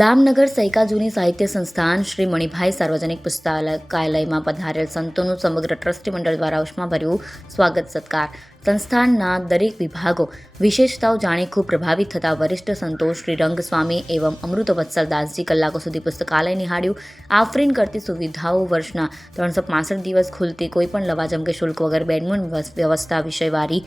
દામનગર સૈકા જૂની સાહિત્ય સંસ્થાન શ્રી મણિભાઈ સાર્વજનિક પુસ્તકાલયમાં પધારેલ સંતોનું સમગ્ર ટ્રસ્ટી મંડળ દ્વારા ઉષ્માભર્યું સ્વાગત સત્કાર. સંસ્થાનના દરેક વિભાગો વિશેષતાઓ જાણી ખૂબ પ્રભાવિત થતા વરિષ્ઠ સંતો શ્રી રંગસ્વામી એવં અમૃત વત્સલ દાસજી કલાકો સુધી પુસ્તકાલય નિહાળ્યું. આફરીન કરતી સુવિધાઓ વર્ષના ત્રણસો પાસઠ દિવસ ખુલતી કોઈપણ લવાજમ કે શુલ્ક વગર બેનમૂન વ્યવસ્થા વિષયવારી,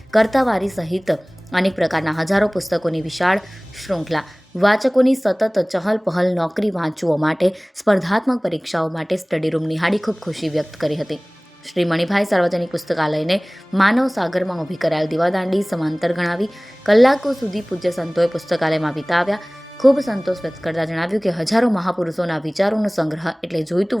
કર્તાવારી સહિત અનેક પ્રકારના હજારો પુસ્તકોની વિશાળ શૃંખલા વાચકોની સતત ચહલ પહલ નોકરી વાંચુઓ માટે, સ્પર્ધાત્મક પરીક્ષાઓ માટે સ્ટડી રૂમ નિહાળી ખૂબ ખુશી વ્યક્ત કરી હતી. શ્રી મણિભાઈ સાર્વજનિક પુસ્તકાલયને માનવ સાગરમાં ઊભી કરાયેલ દીવાદાંડી સમાંતર ગણાવી, કલાકો સુધી પૂજ્ય સંતોએ પુસ્તકાલયમાં વિતાવ્યા. ખૂબ સંતોષ વ્યક્ત કરતા જણાવ્યું કે હજારો મહાપુરુષોના વિચારોનો સંગ્રહ એટલે જોઈતું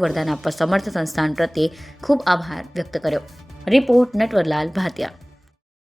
વરદાન આપવા સમર્થ સંસ્થાન પ્રત્યે ખૂબ આભાર વ્યક્ત કર્યો. રિપોર્ટ નટવરલાલ ભાતિયા